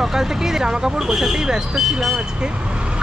সকাল থেকেই জামা কাপড় গোছাতেই ব্যস্ত ছিলাম আজকে।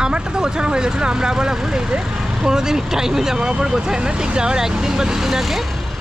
আমারটা তো গোছানো হয়ে গেছিল আমরা বলা ভুল এই যে কোনোদিন টাইমে জামা কাপড় গোছায় না ঠিক যাওয়ার একদিন বা দুদিন আগে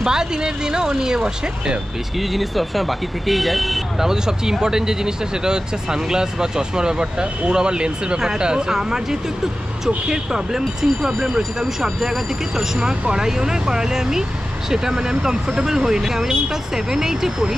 বা দিনের দিনও ও নিয়ে বসে। হ্যাঁ, বেশ কিছু জিনিস তো সবসময় বাকি থেকেই যায়। তার মধ্যে সবচেয়ে ইম্পর্টেন্ট যে জিনিসটা সেটা হচ্ছে সানগ্লাস বা চশমার ব্যাপারটা ওর আবার লেন্সের হ্যাঁ ব্যাপারটা আছে। আমার যেহেতু একটু চোখের প্রবলেম চিং প্রবলেম রয়েছে তো আমি সব জায়গা থেকে চশমা করাইও না করালে আমি সেটা মানে আমি কমফোর্টেবল হই না। আমি যখন ক্লাস সেভেন এইটে পড়ি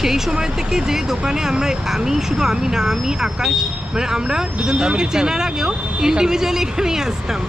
সেই সময় থেকে যে দোকানে আমরা আমি শুধু আমি না আমি আকাশ মানে আমরা দুজন দুজনকে চেনার আগেও ইন্ডিভিজুয়ালি এখানেই আসতাম।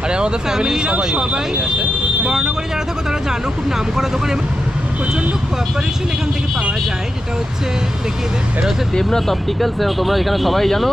ফ্যামিলিরাও সবাই সবাই বর্ণগরে যারা থাকো তারা জানো খুব নাম করা দোকান এবং প্রচণ্ড কোঅপারেশন এখান থেকে পাওয়া যায় যেটা হচ্ছে দেখিয়ে দেয় এটা হচ্ছে দেবনাথ অপটিক্যালস তোমরা এখানে সবাই জানো।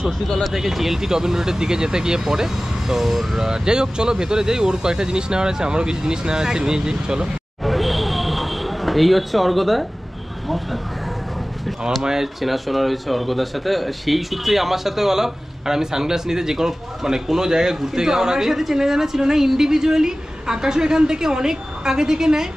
ষষ্ঠীতলা থেকে জিএলটি টবিন রোডের দিকে যেতে গিয়ে পড়ে। তো ওর, যাই হোক চলো ভেতরে যাই। ওর কয়েকটা জিনিস নেওয়ার আছে আমারও কিছু জিনিস নেওয়ার আছে। নিয়ে যাই চলো। এই হচ্ছে অর্গদা। আমার মায়ের চেনাশোনা রয়েছে অর্গদার সাথে। সেই সূত্রেই আমার সাথেও আলাপ। আর আমি সানগ্লাস নিতে যে কোনো মানে কোনো জায়গায় ঘুরতে যাওয়ার আমার আগে সাথে চেনা জানা ছিল না ইন্ডিভিজুয়ালি আকাশও এখান থেকে অনেক আগে থেকে নেয়।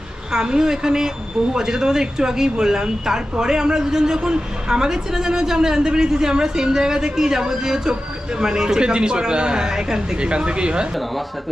আমিও এখানে বহু যেটা তোমাদের একটু আগেই বললাম। তারপরে আমরা দুজন যখন আমাদের চেনা জানা হচ্ছে আমরা জানতে পেরেছি যে আমরা সেম জায়গা থেকেই যাবতীয় চোখ মানে জিনিস হ্যাঁ এখান থেকে। এখান থেকেই হয়। আমার সাথে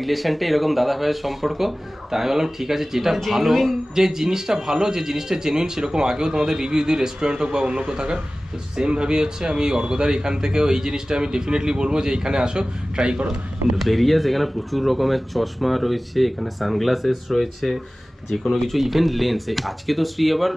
রিলেশনটা এরকম দাদা ভাইয়ের সম্পর্ক তাই আমি বললাম ঠিক আছে যেটা মানে ভালো যে জিনিসটা ভালো যে জিনিসটা জেনুইন সেরকম আগেও তোমাদের রিভিউ দিই রেস্টুরেন্ট হোক বা অন্য কোথাকার তো সেম ভাবেই হচ্ছে আমি এখান থেকেও এই জিনিসটা আমি ডেফিনেটলি বলব যে এখানে আসো ট্রাই করো। ভেরিয়াস এখানে প্রচুর রকমের চশমা রয়েছে এখানে সানগ্লাসেস রয়েছে যে কোনো কিছু ইভেন লেন্স আজকে তো শ্রী আবার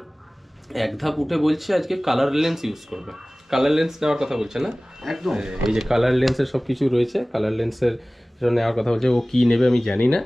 এক ধাপ উঠে বলছে আজকে কালার লেন্স ইউজ করবে। কালার লেন্স নেওয়ার কথা বলছে না? একদম। এই যে কালার লেন্সের সব কিছু রয়েছে কালার লেন্সের সেটা নেওয়ার কথা বলছে ও কি নেবে আমি জানি না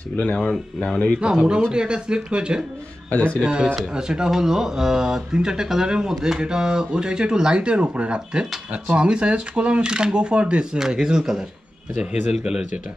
সেগুলো নেওয়া নেওয়া নেবি না মোটামুটি একটা সিলেক্ট হয়েছে। আচ্ছা, আহ, হয়েছে। সেটা হলো তিন চারটে কালারের মধ্যে যেটা ও চাইছে একটু লাইটের উপরে রাখতে। আচ্ছা। তো আমি সাজেস্ট করলাম সে can go for this hazel colour আচ্ছা হেজেল কালার যেটা।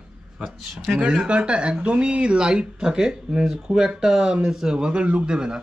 আচ্ছা। হেজেল কালারটা একদমই লাইট থাকে মিন্স খুব একটা মিন্স ওয়ার্কার লুক দেবে না।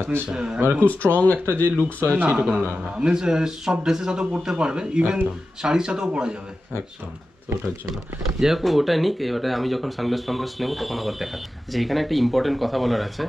আচ্ছা। মানে খুব স্ট্রং একটা যে লুকস হয় সেরকম না মিন্স সব ড্রেসের সাথেও পরতে পারবে ইভেন শাড়ির সাথেও পরা যাবে। একদম ওটার জন্য। যাই হোক ওটা নিক এবারে আমি যখন সানগ্লাস ফানগ্লাস নেব তখন আবার দেখা আচ্ছা এখানে একটা ইম্পর্টেন্ট কথা বলার আছে।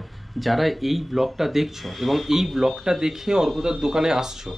যারা এই ব্লগটা দেখছ এবং এই ব্লগটা দেখে অর্পদার দোকানে আসছো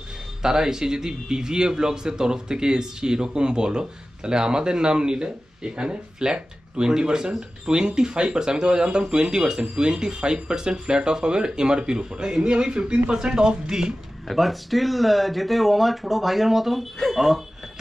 তারা এসে যদি বিভিএ ব্লগসের তরফ থেকে এসছি এরকম বলো তাহলে আমাদের নাম নিলে এখানে flat twenty percent twenty five percent আমি তো জানতাম twenty percent twenty five percent flat off হবে এমআরপির উপরে। এমনি আমি ফিফটিন পার্সেন্ট অফ দিই বাট স্টিল যেতে ও আমার ছোট ভাইয়ের মতন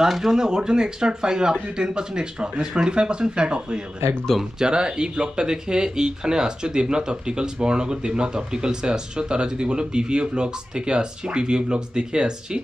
তার জন্য ওর জন্য এক্সট্রা ফাইভ আপনি ten percent extra twenty five percent flat off হয়ে যাবে। একদম। যারা এই ব্লগটা দেখে এইখানে আসছো দেবনাথ অপটিক্যালস বড়নগর দেবনাথ অপটিক্যালসে আসছো তারা যদি বলো বিভিএ ব্লগস থেকে আসছি বিভিএ ব্লগস দেখে আসছি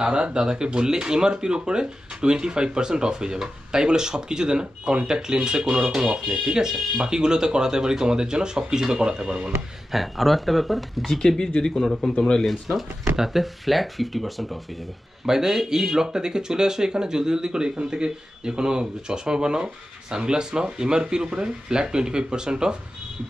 তারা দাদাকে বললে এমআরপির উপরে টোয়েন্টি ফাইভ পার্সেন্ট অফ হয়ে যাবে। তাই বলে সব কিছুতে না কন্ট্যাক্ট লেন্সে কোনো রকম অফ নেই, ঠিক আছে? বাকিগুলোতে করাতে পারি তোমাদের জন্য সব কিছুতে করাতে পারব না। হ্যাঁ আরও একটা ব্যাপার জিকেবির যদি কোনো রকম তোমরা লেন্স নাও, তাতে ফ্ল্যাট ফিফটি পার্সেন্ট অফ হয়ে যাবে। বাই দ্য এই ব্লগটা দেখে চলে আসো এখানে, জলদি জলদি করে এখান থেকে যে কোনো চশমা বানাও সানগ্লাস নাও এমআরপির উপরে flat twenty five percent off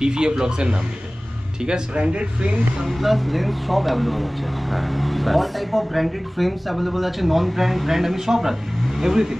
বিভিএ ব্লগসের নাম নেবে। ঠিক আছে? ব্র্যান্ডেড ফ্রেম সানগ্লাস লেন্স সব অ্যাভেলেবল আছে। হ্যাঁ all type of branded frames available আছে নন ব্র্যান্ড ব্র্যান্ড আমি সব রাখি এভরিথিং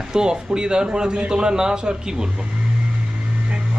এত অফ করিয়ে দেওয়ার পরে যদি তোমরা না আসো আর কি বলব?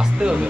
আসতে হবে।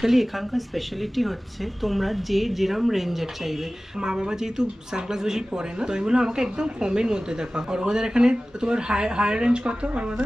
বেসিক্যালি এখানকার স্পেশালিটি হচ্ছে তোমরা যে যেরম রেঞ্জের চাইবে। মা বাবা যেহেতু সানগ্লাস বেশি পরে না তো বললাম আমাকে একদম কমের মধ্যে দেখা। অর্গদার এখানে তোমার হায়ার রেঞ্জ কত অর্গদা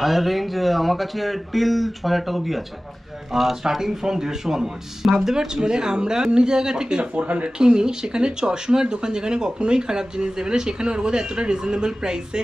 হায়ার রেঞ্জ আমার কাছে টিল ছ হাজার টাকা অবধি আছে। স্টার্টিং ফ্রম দেড়শো অনওয়ার্ডস ভাবতে পারছ? মানে আমরা এমনি জায়গা থেকে কিনি সেখানে চশমার দোকান যেখানে কখনোই খারাপ জিনিস দেবে না সেখানে ওর বোধহয় এতটা রিজনেবল প্রাইসে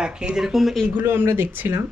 রাখে। যেরকম এইগুলো আমরা দেখছিলাম।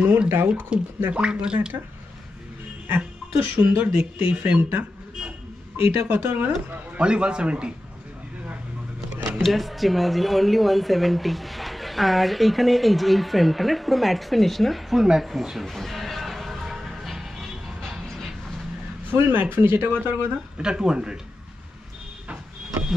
নো ডাউট খুব দেখো কথা এটা। এত সুন্দর দেখতে এই ফ্রেমটা এইটা কত আমরা only one seventy just imagine only one seventy আর এইখানে এই যে এই ফ্রেমটা না? পুরো ম্যাট ফিনিশ না? Full matte finish full matte finish এটা কত আর কথা? এটা টু হান্ড্রেড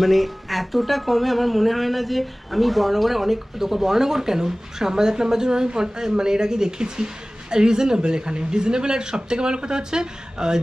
মানে এতটা কমে আমার মনে হয় না যে আমি বর্ণগরে অনেক দোকান বর্ণগর কেন? শ্যামবাজার জন্য আমি মানে এর আগে দেখেছি। রিজনেবল এখানে। রিজনেবল আর সব থেকে ভালো কথা হচ্ছে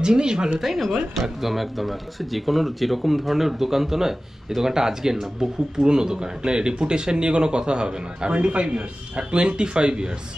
জিনিস ভালো তাই না বল? একদম একদম একদম। সে যে কোনো যেরকম ধরনের দোকান তো নয় এই দোকানটা আজকের না বহু পুরনো দোকান। মানে রেপুটেশন নিয়ে কোনো কথা হবে না। টোয়েন্টি ফাইভ ইয়ার্স আর টোয়েন্টি ফাইভ ইয়ার্স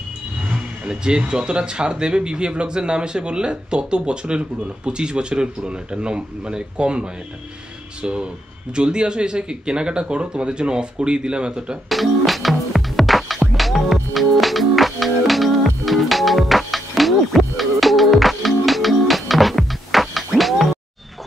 মানে যে যতটা ছাড় দেবে বিভিএ ব্লগসের নাম এসে বললে তত বছরের পুরনো পঁচিশ বছরের পুরনো। এটা নম- মানে কম নয় এটা। সো জলদি আসো এসে কে- কেনাকাটা করো তোমাদের জন্য অফ করিয়ে দিলাম এতটা।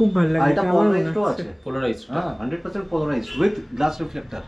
খুব ভালো লাগে এটা হচ্ছে। আছে। পোলারাইজ হ্যাঁ hundred percent polarized with glass reflector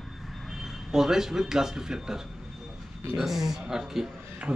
polarized with glass reflector আর কি।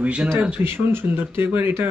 ভিশন এটা ভীষণ সুন্দর। তুই একবার এটা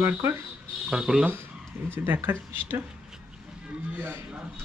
বার কর। আর করলাম। এই যে দেখা জিনিসটা।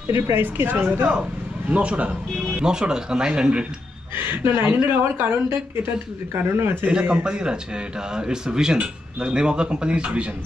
এটার প্রাইস কি আছে বলতো? নশো টাকা। নশো টাকা নাইন হান্ড্রেড না নাইন হান্ড্রেড হওয়ার কারণটা এটা কারণও আছে এটা কোম্পানির আছে এটা it's vision the name of the company is vision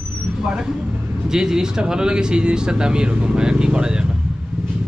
যে জিনিসটা ভালো লাগে সেই জিনিসটার দামই এরকম হয় আর কি করা যাবে?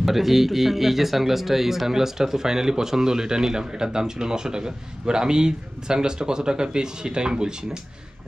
আর আচ্ছা, এই এই এই যে সানগ্লাসটা এই সানগ্লাসটা তো ফাইনালি পছন্দ হলো এটা নিলাম এটার দাম ছিল নশো টাকা। এবার আমি এই সানগ্লাসটা কত টাকা পেয়েছি সেটা আমি বলছি না।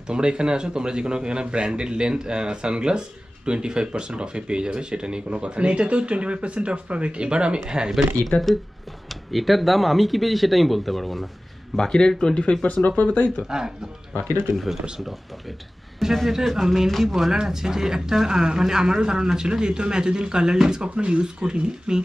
তোমরা এখানে আসো তোমরা যে কোনো এখানে branded lens sunglass twenty five percent অফে পেয়ে যাবে সেটা নিয়ে কোনো কথা মানে নেই। এটাতেও টোয়েন্টি ফাইভ পার্সেন্ট অফ পাবে এবার আমি হ্যাঁ এবার এটাতে এটার দাম আমি কি পেয়েছি সেটা আমি বলতে পারব না। বাকিরা টোয়েন্টি ফাইভ পার্সেন্ট অফ পাবে তাই তো? হ্যাঁ বাকিরা টোয়েন্টি ফাইভ পার্সেন্ট অফ পাবে এটা। সাথে যেটা মেনলি বলার আছে যে একটা মানে আমারও ধারণা ছিল, যেহেতু আমি এতদিন কালার লেন্স কখনো ইউজ করিনি, আমি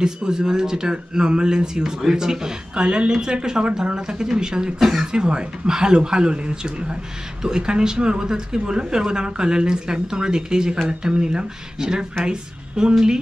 ডিসপোজেবল যেটা নর্মাল লেন্স ইউজ করেছি কালার লেন্সের একটা সবার ধারণা থাকে যে বিশাল এক্সপেন্সিভ হয়, ভালো ভালো লেন্স যেগুলো হয়। তো এখানে এসে আমি অর্গদা থেকে বললাম যে অর্গদা আমার কালার লেন্স লাগবে, তোমরা দেখলেই যে কালারটা আমি নিলাম। সেটার প্রাইস অনলি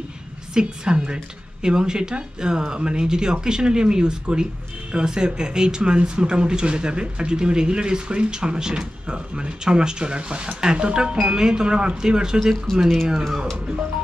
সিক্স হান্ড্রেড এবং সেটা মানে যদি অকেশনালি আমি ইউজ করি সে এইট মান্থস মোটামুটি চলে যাবে। আর যদি আমি রেগুলার ইউজ করি ছ মাসের মানে ছ মাস চলার কথা। এতটা কমে তোমরা ভাবতেই পারছ যে মানে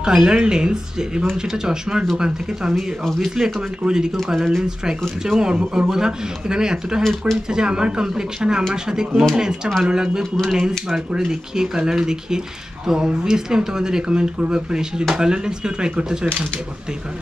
কালার লেন্স এবং সেটা চশমার দোকান থেকে। তো আমি অবভিয়াসলি রেকমেন্ড করব যদি কেউ কালার লেন্স ট্রাই করতে চায়। এবং অর্গদা এখানে এতটা হেল্প করে দিচ্ছে যে আমার কমপ্লেকশানে আমার সাথে কোন লেন্সটা ভালো লাগবে? পুরো লেন্স বার করে দেখিয়ে কালার দেখিয়ে। তো অবভিয়াসলি আমি তোমাদের রেকমেন্ড করব একবার এসে যদি কালার লেন্স কেউ ট্রাই করতে চাও এখান থেকে করতেই পারো।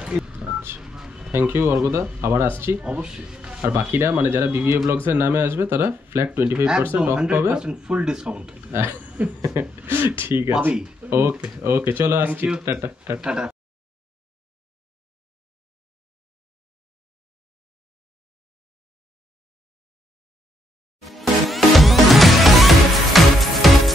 আচ্ছা। থ্যাংক ইউ অর্গদা। আবার আসছি। অবশ্যই। আর বাকিরা মানে যারা বিবিএ ব্লগসের নামে আসবে তারা flat twenty five percent off পাবে। ফুল ডিসকাউন্ট ঠিক আছে। ওকে ওকে চলো আসছি। টাটা। টাটা।